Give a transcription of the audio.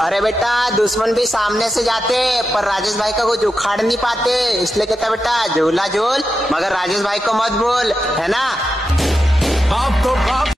अरे बेटा, दुश्मन भी सामने से जाते, पर राजेश भाई का कुछ उखाड़ नहीं पाते। इसलिए कहता बेटा, झूला झूल, मगर राजेश भाई को मत बोल, है ना?